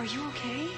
Are you okay?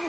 Ha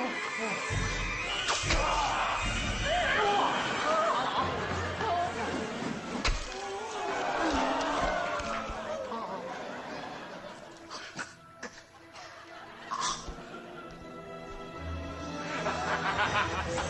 ha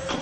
ha!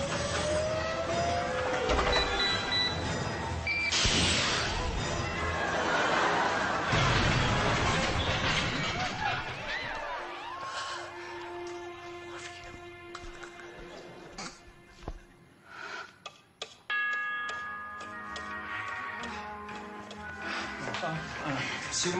嗯，See.